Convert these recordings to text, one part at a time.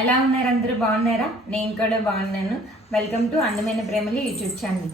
ఎలా ఉన్నారు అందరూ? బాగున్నారా? నేను కూడా బాగున్నాను. వెల్కమ్ టు అందమైన ప్రేమలు యూట్యూబ్ ఛానల్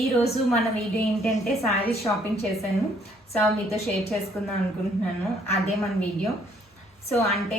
ఈ రోజు మన వీడియో ఏంటంటే శారీ షాపింగ్ చేశాను. సో మీతో షేర్ చేసుకుందాం అనుకుంటున్నాను. అదే మన వీడియో. సో అంటే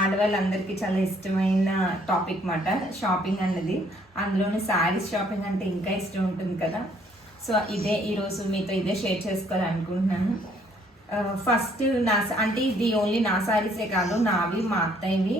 ఆడవాళ్ళందరికీ చాలా ఇష్టమైన టాపిక్ మాట షాపింగ్ అన్నది. అందులోని శారీస్ షాపింగ్ అంటే ఇంకా ఇష్టం ఉంటుంది కదా. సో ఇదే ఈరోజు మీతో ఇదే షేర్ చేసుకోవాలనుకుంటున్నాను. Uh, ఫస్ట్ నా అంటే ఇది ఓన్లీ నా సారీసే కాదు నావి మా అత్తయ్యవి.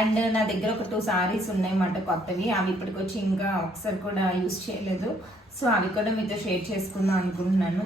అండ్ నా దగ్గర ఒక టూ సారీస్ ఉన్నాయన్నమాట కొత్తవి. అవి ఇప్పటికొచ్చి ఇంకా ఒకసారి కూడా యూస్ చేయలేదు. సో అవి కూడా మీతో షేర్ చేసుకుందాం అనుకుంటున్నాను.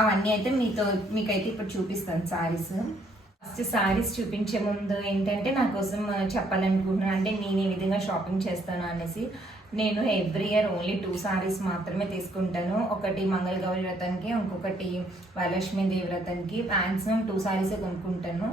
అవన్నీ అయితే మీతో మీకైతే ఇప్పుడు చూపిస్తాను సారీస్ ఫస్ట్ సారీస్ చూపించే ముందు ఏంటంటే నా కోసం చెప్పాలనుకుంటున్నాను అంటే నేను ఏ విధంగా షాపింగ్ చేస్తాను అనేసి. నేను every year only two sarees మాత్రమే తీసుకుంటాను. ఒకటి మంగళగౌరి వ్రతానికి ఇంకొకటి వరలక్ష్మి దేవి వ్రతానికి మ్యాక్సిమం టూ సారీసే కొనుక్కుంటాను.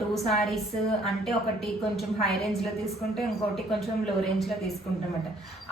టూ సారీస్ అంటే ఒకటి కొంచెం హై రేంజ్లో తీసుకుంటే ఇంకోటి కొంచెం లో రేంజ్లో తీసుకుంటామట.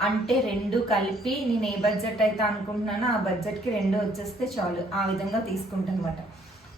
అంటే రెండు కలిపి నేను ఏ బడ్జెట్ అయితే అనుకుంటున్నానో ఆ బడ్జెట్కి రెండు వచ్చేస్తే చాలు. ఆ విధంగా తీసుకుంటాను అనమాట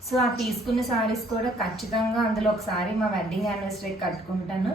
సో ఆ తీసుకున్న సారీస్ కూడా ఖచ్చితంగా అందులో ఒకసారి మా వెడ్డింగ్ యానివర్సరీకి కట్టుకుంటాను.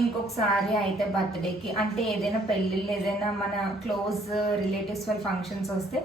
ఇంకొకసారి అయితే బర్త్డేకి అంటే ఏదైనా పెళ్ళిళ్ళు ఏదైనా మన క్లోజ్ రిలేటివ్స్ వాళ్ళ ఫంక్షన్స్ వస్తే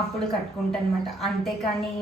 అప్పుడు కట్టుకుంటాను అనమాట అంతేకాని కానీ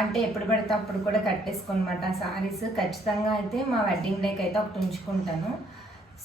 అంటే ఎప్పుడు పడితే అప్పుడు కూడా కట్టేసుకోనమాట. ఆ శారీస్ ఖచ్చితంగా అయితే మా వెడ్డింగ్ డేకి అయితే ఒకటి ఉంచుకుంటాను.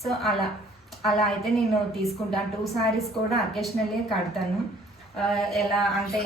సో అలా అలా అయితే నేను తీసుకుంటాను టూ శారీస్ కూడా అకేషనల్లీ కడతాను. ఎలా అంటే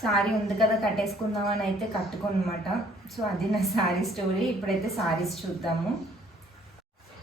సారీ ఉంది కదా కట్టేసుకుందాం అని అయితే కట్టుకోనమాట. సో అది నా శారీ స్టోరీ. ఇప్పుడైతే శారీస్ చూద్దాము.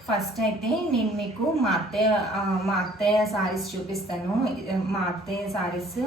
ఫస్ట్ అయితే నేను మీకు మా అత్తయ్య మా అత్తయ్య శారీస్ చూపిస్తాను. మా అత్తయ్య శారీస్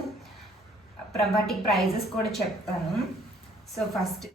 వాటి ప్రైజెస్ కూడా చెప్తాను. సో ఫస్ట్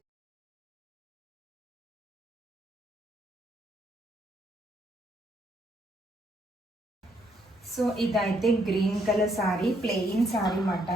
సో ఇదైతే green colour saree plain saree అన్నమాట.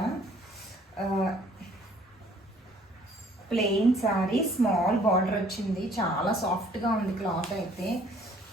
ప్లెయిన్ సారీ స్మాల్ బార్డర్ వచ్చింది. చాలా సాఫ్ట్గా ఉంది క్లాత్ అయితే.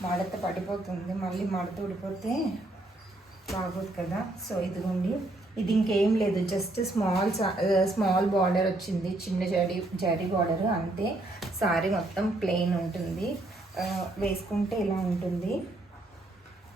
మడత పడిపోతుంది. మళ్ళీ మడత ఉడిపోతే బాగోదు కదా. సో ఇదిగోండి. ఇది ఇంకేం లేదు జస్ట్ స్మాల్ స్మాల్ బార్డర్ వచ్చింది చిన్న జడి జరీ బార్డర్ అంతే. సారీ మొత్తం ప్లెయిన్ ఉంటుంది. Uh, వేసుకుంటే ఇలా ఉంటుంది.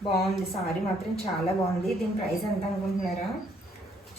బాగుంది సారీ మాత్రం చాలా బాగుంది. దీని ప్రైస్ ఎంత అనుకుంటున్నారా?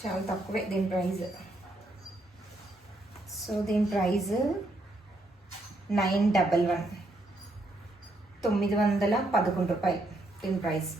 చాలా తక్కువే దీని ప్రైస్ సో దీని ప్రైస్ నైన్ డబల్ వన్ తొమ్మిది వందల పదకొండు రూపాయలు దీని ప్రైస్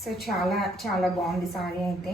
సో చాలా చాలా బాగుంది సారీ అయితే.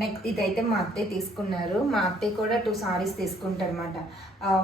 నెక్స్ట్ ఇదైతే మా అత్తయ్య తీసుకున్నారు. మా అత్తయ్య కూడా టూ సారీస్ తీసుకుంటారు అనమాట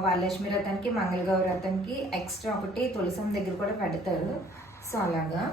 వరలక్ష్మి రథానికి మంగళగౌరి రథానికి ఎక్స్ట్రా ఒకటి తులసం దగ్గర కూడా పెడతారు. సో అలాగా.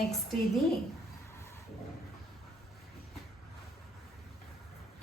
నెక్స్ట్ ఇది.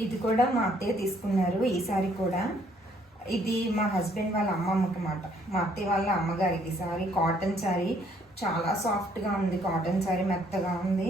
ఇది కూడా మా అత్తయ్య తీసుకున్నారు ఈ సారీ కూడా. ఇది మా హస్బెండ్ వాళ్ళ అమ్మమ్మకి మాట మా అత్తయ్య వాళ్ళ అమ్మగారికి సారీ కాటన్ సారీ. చాలా సాఫ్ట్గా ఉంది కాటన్ సారీ మెత్తగా ఉంది.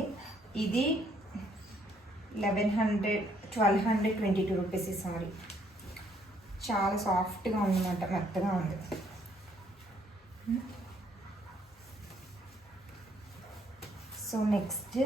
ఇది eleven hundred twelve hundred twenty two rupees ఈ సారీ. చాలా సాఫ్ట్గా ఉందన్నమాట మెత్తగా ఉంది. Hmm. సో నెక్స్ట్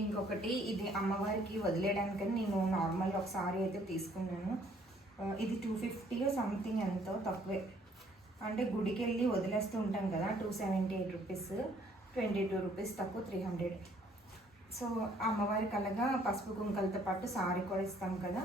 ఇంకొకటి ఇది అమ్మవారికి వదిలేయడానికని నేను నార్మల్ ఒక సారీ అయితే తీసుకున్నాను. ఇది టూ ఫిఫ్టీ సంథింగ్ ఎంతో తక్కువే. అంటే గుడికి వెళ్ళి వదిలేస్తూ ఉంటాం కదా two seventy eight rupees twenty two rupees తక్కువ త్రీ హండ్రెడ్ సో అమ్మవారికి అలాగా పసుపు కుంకలతో పాటు సారీ కూడా ఇస్తాం కదా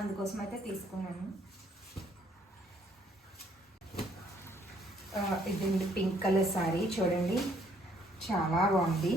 అందుకోసం అయితే తీసుకున్నాను. ఇది పింక్ కలర్ సారీ చూడండి. చాలా బాగుంది.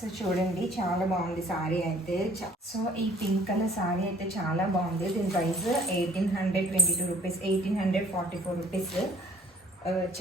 సో చూడండి చాలా బాగుంది సారీ అయితే. చా- సో ఈ పింక్ కలర్ సారీ అయితే చాలా బాగుంది. దీని price eighteen hundred twenty two rupees eighteen hundred forty four rupees.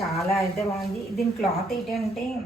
చాలా అయితే బాగుంది. దీని క్లాత్ ఏంటంటే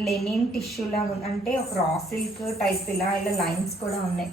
లెనిన్ టిష్యూ లాగా ఉంది అంటే ఒక రా సిల్క్ టైప్ ఇలా ఇలా లైన్స్ కూడా ఉన్నాయి.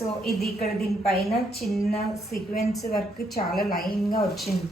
సో ఇది ఇక్కడ దీనిపైన చిన్న సీక్వెన్స్ వర్క్ చాలా లైన్గా వచ్చింది.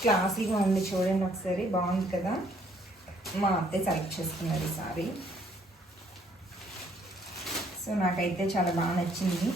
క్లాసీగా ఉంది చూడండి ఒకసారి బాగుంది కదా? మా అత్తయ్య సెలెక్ట్ చేసుకున్నారు ఈ సారీ. సో నాకైతే చాలా బాగా నచ్చింది.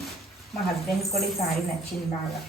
మా హస్బెండ్కి కూడా ఈ సారీ నచ్చింది బాగా.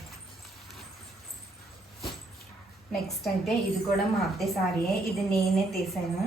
నెక్స్ట్ అయితే ఇది కూడా మా అత్తే సారీయే. ఇది నేనే తీసాను.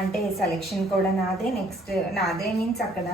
అంటే సెలెక్షన్ కూడా నాదే. నెక్స్ట్ నాదే మీన్స్ అక్కడ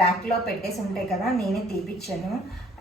ర్యాక్లో పెట్టేసి ఉంటాయి కదా నేనే తీపిచ్చాను.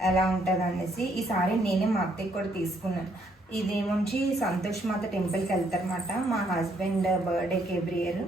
ఎలా ఉంటుంది అనేసి సారీ నేనే మా అత్తకి కూడా తీసుకున్నాను. ఇదేమొంచి సంతోష్ మాత టెంపుల్కి వెళ్తారనమాట మా హస్బెండ్ బర్త్డేకి ఎవ్రీ ఇయర్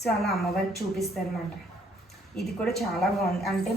సో అలా అమ్మవారికి చూపిస్తారనమాట ఇది కూడా చాలా బాగుంది. అంటే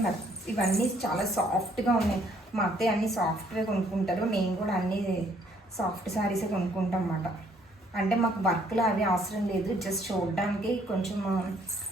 ఇవన్నీ చాలా సాఫ్ట్గా ఉన్నాయి. మా అత్తయ్య అన్ని సాఫ్ట్గా కొనుక్కుంటారు. మేము కూడా అన్నీ సాఫ్ట్ శారీసే కొనుక్కుంటాం అన్నమాట. అంటే మాకు వర్క్లో అవి అవసరం లేదు. జస్ట్ చూడడానికి కొంచెం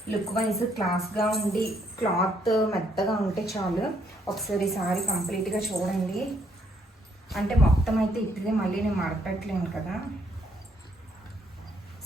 లుక్ వైజ్ క్లాస్గా ఉండి క్లాత్ మెత్తగా ఉంటే చాలు. ఒకసారి ఈ సారీ కంప్లీట్గా చూడండి. అంటే మొత్తం అయితే ఇప్పుడే మళ్ళీ నేను మడపెట్టలేను కదా.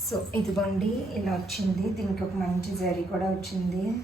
సో ఇదిగోండి ఇలా వచ్చింది. దీనికి ఒక మంచి జరీ కూడా వచ్చింది.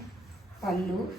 పళ్ళు.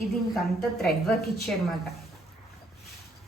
ఇది ఇంకంతా థ్రెడ్ వర్క్ ఇచ్చారన్నమాట.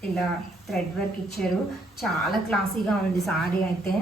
ఇలా థ్రెడ్ వర్క్ ఇచ్చారు. చాలా క్లాసీగా ఉంది సారీ అయితే.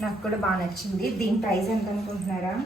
నాకు కూడా బాగా నచ్చింది. దీని ప్రైస్ ఎంత అనుకుంటున్నారా?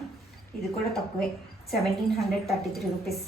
ఇది కూడా తక్కువే. Seventeen hundred thirty three rupees.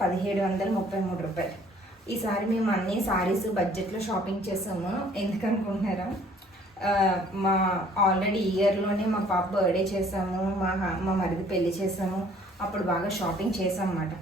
పదిహేడు వందల ముప్పై మూడు రూపాయలు. ఈసారి మేము అన్ని సారీస్ బడ్జెట్లో షాపింగ్ చేసాము. ఎందుకు అనుకుంటున్నారా మా ఆల్రెడీ ఇయర్లోనే మా పాప బర్త్డే చేసాము మా మా మరిది పెళ్ళి చేసాము. అప్పుడు బాగా షాపింగ్ చేసాం అన్నమాట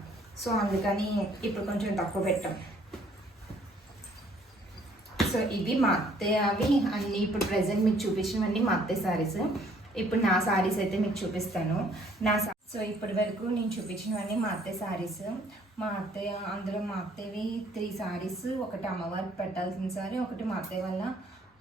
సో అందుకని ఇప్పుడు కొంచెం తక్కువ పెట్టాం. సో ఇవి మా అత్తయ్య అవి అన్ని ఇప్పుడు ప్రజెంట్ మీకు చూపించినవన్నీ మా అత్తయ్య శారీస్ ఇప్పుడు నా సారీస్ అయితే మీకు చూపిస్తాను. నా సో ఇప్పటి వరకు నేను చూపించినవన్నీ మా అత్తయ్య శారీస్ మా అత్తయ్య అందులో మా అత్తయ్యవి త్రీ శారీస్ ఒకటి అమ్మవారికి పెట్టాల్సిన సారీ ఒకటి మా అత్తయ్య వల్ల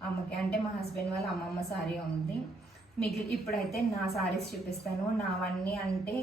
అమ్మకి అంటే మా హస్బెండ్ వాళ్ళ అమ్మమ్మ శారీ ఉంది. మిగిలి ఇప్పుడైతే నా శారీస్ చూపిస్తాను. నావన్నీ అంటే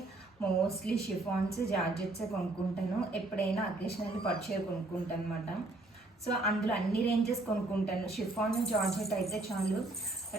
మోస్ట్లీ షిఫాన్స్ జార్జెట్స్ కొనుక్కుంటాను. ఎప్పుడైనా అకేషనల్లీ పర్చే కొనుక్కుంటాను అనమాట సో అందులో అన్ని రేంజెస్ కొనుక్కుంటాను. షిఫాన్ జార్జెట్ అయితే చాలు.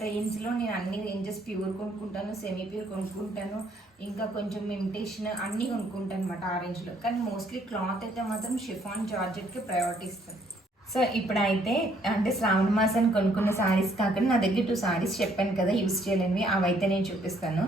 రేంజ్లో నేను అన్ని రేంజెస్ ప్యూర్ కొనుక్కుంటాను సెమీ ప్యూర్ కొనుక్కుంటాను. ఇంకా కొంచెం ఇమిటేషన్ అన్నీ కొనుక్కుంటాను అనమాట ఆ రేంజ్లో కానీ మోస్ట్లీ క్లాత్ అయితే మాత్రం షిఫాన్ జార్జెట్కి ప్రయారిటీ ఇస్తాను. సో ఇప్పుడైతే అంటే శ్రావణ మాసాన్ని కొనుక్కున్న శారీస్ కాకుండా నా దగ్గర టూ శారీస్ చెప్పాను కదా యూస్ చేయలేనివి. అవైతే నేను చూపిస్తాను.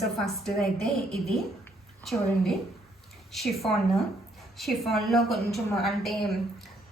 సో ఫస్ట్ అయితే ఇది చూడండి. షిఫాన్. షిఫాన్లో కొంచెం అంటే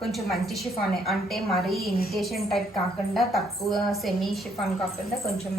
కొంచెం మంచి షిఫానే. అంటే మరీ ఇమిటేషన్ టైప్ కాకుండా తక్కువ సెమీ షిఫాన్ కాకుండా కొంచెం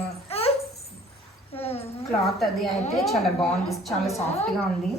క్లాత్ అది అయితే చాలా బాగుంది. చాలా సాఫ్ట్గా ఉంది.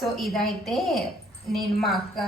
సో ఇదైతే నేను మా అక్క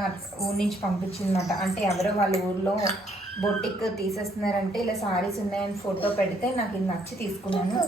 ఊరి నుంచి పంపించిందన్నమాట. అంటే ఎవరో వాళ్ళ ఊర్లో బొటిక్ తీసేస్తున్నారంటే ఇలా సారీస్ ఉన్నాయని ఫోటో పెడితే నాకు ఇది నచ్చి తీసుకున్నాను.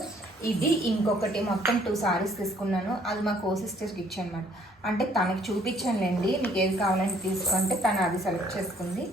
ఇది ఇంకొకటి మొత్తం టూ సారీస్ తీసుకున్నాను. అది మా కో సిస్టర్కి ఇచ్చానమాట. అంటే తనకి చూపించానులేండి నీకు ఏది కావాలని తీసుకుంటే తను అది సెలెక్ట్ చేసుకుంది.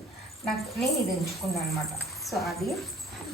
నాకు నేను ఇది ఎంచుకున్నాను అనమాట. సో అది.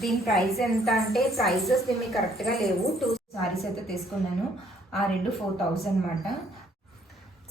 దీని ప్రైస్ ఎంత అంటే ప్రైజెస్ ఏమి కరెక్ట్గా లేవు. టూ సారీస్ అయితే తీసుకున్నాను. ఆ రెండు ఫోర్ థౌజండ్ అనమాట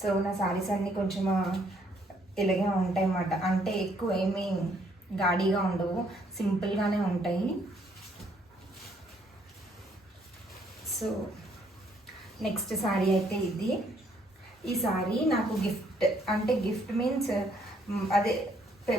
సో నా సారీస్ అన్నీ కొంచెం ఇలాగే ఉంటాయి అన్నమాట అంటే ఎక్కువ ఏమీ గాడిగా ఉండవు సింపుల్గానే ఉంటాయి. సో నెక్స్ట్ శారీ అయితే ఇది. ఈ శారీ నాకు గిఫ్ట్ అంటే గిఫ్ట్ మీన్స్ అదే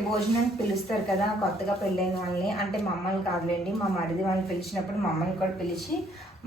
భోజనానికి పిలుస్తారు కదా కొత్తగా పెళ్ళైన వాళ్ళని. అంటే మమ్మల్ని కాదులేండి మా మరిది వాళ్ళని పిలిచినప్పుడు మమ్మల్ని కూడా పిలిచి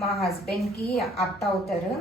మా హస్బెండ్కి అత్త అవుతారు.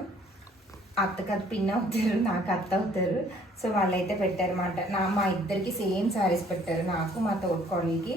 అత్త పిన్ అవుతారు నాకు అత్త అవుతారు. సో వాళ్ళైతే పెట్టారన్నమాట. నా మా ఇద్దరికి సేమ్ శారీస్ పెట్టారు. నాకు మా తోడుకోడలికి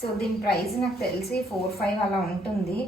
సో దీని ప్రైస్ నాకు తెలిసి ఫోర్ ఫైవ్ అలా ఉంటుంది.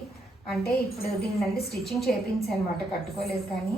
అంటే ఇప్పుడు దీన్ని అంటే స్టిచ్చింగ్ చేయించాను అనమాట కట్టుకోలేదు కానీ.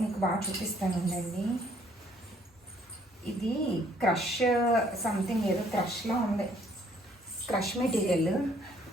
మీకు బాగా చూపిస్తాను ఉండండి. ఇది క్రష్ సంథింగ్ ఏదో క్రష్లా ఉంది. Crush material.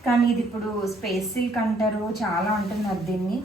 కానీ ఇది ఇప్పుడు స్పేస్ సిల్క్ అంటారు చాలా అంటున్నారు దీన్ని.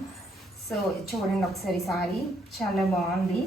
సో చూడండి ఒకసారి సారీ చాలా బాగుంది.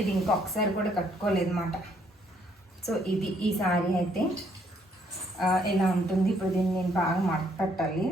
ఇది ఇంకొకసారి కూడా కట్టుకోలేదు అనమాట సో ఇది ఈ సారీ అయితే ఎలా ఉంటుంది? ఇప్పుడు దీన్ని నేను బాగా మడత పెట్టాలి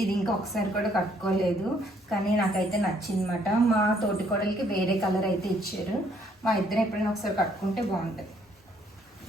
ఇది ఇంకొకసారి కూడా కట్టుకోలేదు కానీ నాకైతే నచ్చిందన్నమాట. మా తోటికోడలకి వేరే కలర్ అయితే ఇచ్చారు. మా ఇద్దరు ఎప్పుడైనా ఒకసారి కట్టుకుంటే బాగుంటుంది.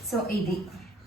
సో ఇది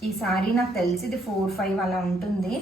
ఈ సారీ నాకు తెలిసి ఇది ఫోర్ ఫైవ్ అలా ఉంటుంది.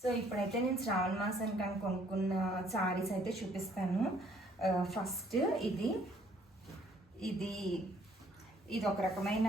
సో ఇప్పుడైతే నేను శ్రావణ మాసానికి అని కొనుక్కున్న శారీస్ అయితే చూపిస్తాను. ఫస్ట్ ఇది ఇది ఇది ఒక రకమైన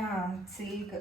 సిల్క్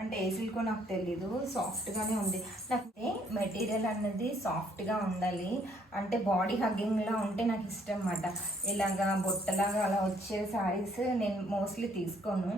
అంటే ఏ సిల్కో నాకు తెలీదు సాఫ్ట్గానే ఉంది. నాకు మెటీరియల్ అన్నది సాఫ్ట్గా ఉండాలి. అంటే బాడీ హగ్గింగ్లా ఉంటే నాకు ఇష్టం అన్నమాట. ఇలాగా బొట్టలాగా అలా వచ్చే శారీస్ నేను మోస్ట్లీ తీసుకోను.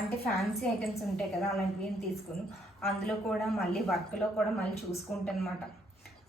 అంటే ఫ్యాన్సీ ఐటమ్స్ ఉంటాయి కదా అలాంటివి నేను తీసుకోను. అందులో కూడా మళ్ళీ వర్క్లో కూడా మళ్ళీ చూసుకుంటాను అనమాట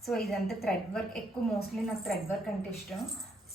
సో ఇదంతా థ్రెడ్ వర్క్. ఎక్కువ మోస్ట్లీ నాకు థ్రెడ్ వర్క్ అంటే ఇష్టం.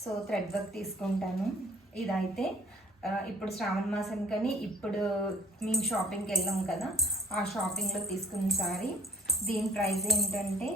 సో థ్రెడ్ వర్క్ తీసుకుంటాను. ఇదైతే ఇప్పుడు శ్రావణ మాసం కానీ ఇప్పుడు మేము షాపింగ్కి వెళ్ళాం కదా ఆ షాపింగ్లో తీసుకున్న సారీ. దీని ప్రైస్ ఏంటంటే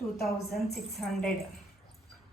two thousand six hundred.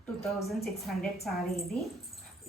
Two thousand six hundred saree ఇది.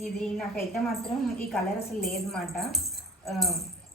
ఇది నాకైతే మాత్రం ఈ కలర్ అసలు లేదన్నమాట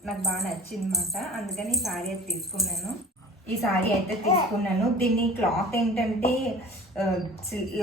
నాకు బాగా నచ్చిందన్నమాట. అందుకని ఈ శారీ అయితే తీసుకున్నాను. ఈ శారీ అయితే తీసుకున్నాను. దీన్ని క్లాత్ ఏంటంటే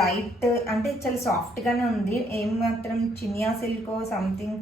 లైట్ అంటే చాలా సాఫ్ట్గానే ఉంది. ఏం మాత్రం చినియా సిల్క్ సంథింగ్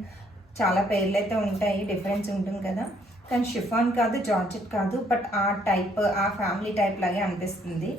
చాలా పేర్లు అయితే ఉంటాయి. డిఫరెన్స్ ఉంటుంది కదా. కానీ షిఫాన్ కాదు జార్జెట్ కాదు. బట్ ఆ టైప్ ఆ ఫ్యామిలీ టైప్ లాగే అనిపిస్తుంది.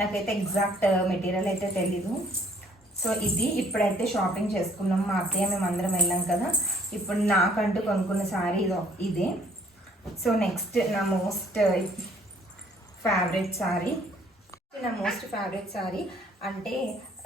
నాకైతే ఎగ్జాక్ట్ మెటీరియల్ అయితే తెలీదు. సో ఇది ఇప్పుడైతే షాపింగ్ చేసుకున్నాం. మా అత్తయ్య మేము అందరం వెళ్ళాం కదా. ఇప్పుడు నాకంటూ కొనుక్కున్న సారీ ఇది ఒక- ఇదే. సో నెక్స్ట్ నా మోస్ట్ ఫేవరెట్ సారీ నా మోస్ట్ ఫేవరెట్ సారీ అంటే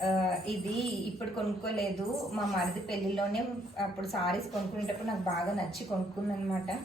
uh, ఇది ఇప్పుడు కొనుక్కోలేదు. మా మరిది పెళ్ళిలోనే అప్పుడు సారీస్ కొనుక్కునేటప్పుడు నాకు బాగా నచ్చి కొనుక్కుందనమాట అనమాట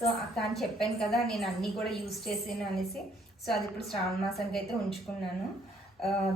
సో కానీ చెప్పాను కదా నేను అన్నీ కూడా యూస్ చేసాను అనేసి. సో అది ఇప్పుడు శ్రావణ మాసానికి అయితే ఉంచుకున్నాను.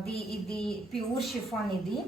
ది ఇది ప్యూర్ షిఫాన్ ఇది.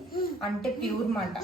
అంటే ప్యూర్ మాట.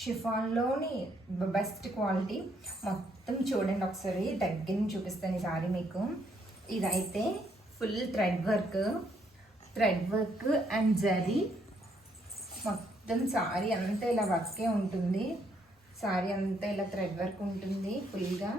షిఫాన్లోని బెస్ట్ క్వాలిటీ. మొత్తం చూడండి ఒకసారి. దగ్గర నుంచి చూపిస్తాను ఈ సారీ మీకు. ఇదైతే full thread work. Thread work and zari. మొత్తం సారీ అంతా ఇలా వర్కే ఉంటుంది. సారీ అంతా ఇలా థ్రెడ్ వర్క్ ఉంటుంది ఫుల్గా.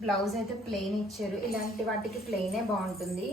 బ్లౌజ్ అయితే ప్లెయిన్ ఇచ్చారు. ఇలాంటి వాటికి ప్లెయినే బాగుంటుంది.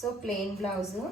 So plain blouse.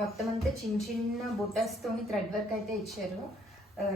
మొత్తం అంతా చిన్న చిన్న బుటర్స్తోని థ్రెడ్ వర్క్ అయితే ఇచ్చారు.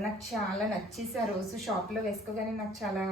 నాకు చాలా నచ్చేసి ఆ రోజు షాప్లో వేసుకోగానే నాకు చాలా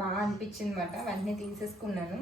బాగా అనిపించింది అనమాట వెంటనే తీసేసుకున్నాను.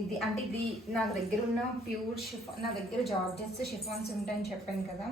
ఇది అంటే ఇది నా దగ్గర ఉన్న ప్యూర్ షిఫాన్ నా దగ్గర జార్జెస్ షిఫాన్స్ ఉంటాయని చెప్పాను కదా.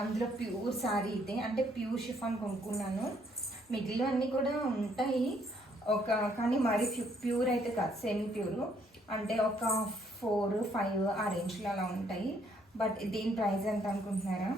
అందులో ప్యూర్ శారీ ఇదే. అంటే ప్యూర్ షిఫాన్ కొనుక్కున్నాను. మిగిలిన అన్నీ కూడా ఉంటాయి. ఒక కానీ మరీ ప్యూర్ అయితే కాదు సెమీ ప్యూర్ అంటే ఒక ఫోర్ ఫైవ్ ఆ రేంజ్లో అలా ఉంటాయి. బట్ దీని ప్రైస్ ఎంత అనుకుంటున్నారా?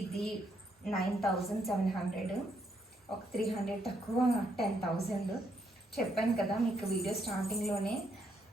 ఇది నైన్ థౌజండ్ సెవెన్ హండ్రెడ్. ఒక త్రీ హండ్రెడ్ తక్కువ టెన్ థౌజండ్ చెప్పాను కదా మీకు వీడియో స్టార్టింగ్లోనే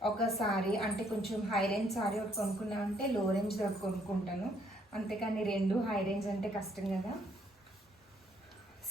ఒక సారీ అంటే కొంచెం హై రేంజ్ సారీ ఒకటి కొనుక్కున్నామంటే లో రేంజ్ ఒకటి కొనుక్కుంటాను. అంతేకాని రెండు హై రేంజ్ అంటే కష్టం కదా.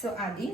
సో అది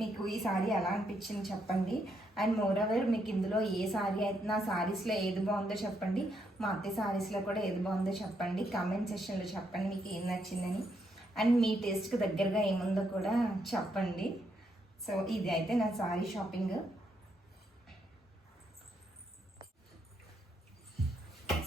మీకు ఈ సారీ ఎలా అనిపించింది చెప్పండి. అండ్ మోర్ ఓవర్ మీకు ఇందులో ఏ సారీ అయితే నా సారీస్లో ఏది బాగుందో చెప్పండి. మా అత్తే సారీస్లో కూడా ఏది బాగుందో చెప్పండి. కామెంట్ సెషన్లో చెప్పండి మీకు ఏం నచ్చిందని. అండ్ మీ టేస్ట్కి దగ్గరగా ఏముందో కూడా చెప్పండి. సో ఇది అయితే నా సారీ షాపింగ్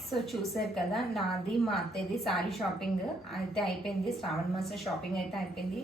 సో చూసారు కదా నాది మా అత్తది సారీ షాపింగ్ అయితే అయిపోయింది. శ్రావణ మాసం షాపింగ్ అయితే అయిపోయింది.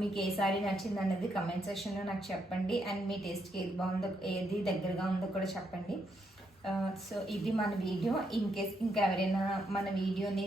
మీకు ఏ సారీ నచ్చింది అన్నది కమెంట్ సెక్షన్లో నాకు చెప్పండి. అండ్ మీ టేస్ట్కి ఏది బాగుందో ఏది దగ్గరగా ఉందో కూడా చెప్పండి. సో ఇది మన వీడియో ఇన్ కేస్ ఇంకా ఎవరైనా మన వీడియోని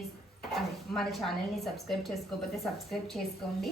మన ఛానల్ని సబ్స్క్రైబ్ చేసుకోకపోతే సబ్స్క్రైబ్ చేసుకోండి.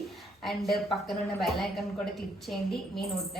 అండ్ పక్కన ఉన్న బెల్ ఐకాన్ కూడా క్లిక్ చేయండి. మీ నోట్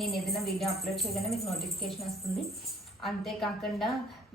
నేను ఏదైనా వీడియో అప్లోడ్ చేయగానే మీకు నోటిఫికేషన్ వస్తుంది. అంతేకాకుండా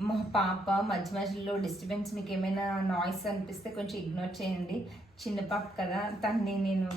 మా పాప మధ్య మధ్యలో డిస్టర్బెన్స్ మీకు ఏమైనా నాయిస్ అనిపిస్తే కొంచెం ఇగ్నోర్ చేయండి. చిన్న పాప కదా తన్ని నేను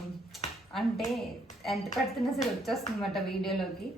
అంటే ఎంత పెడుతున్నా సరే వచ్చేస్తుంది అన్నమాట వీడియోలోకి.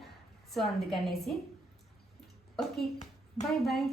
సో అందుకనేసి ఓకే బాయ్ బాయ్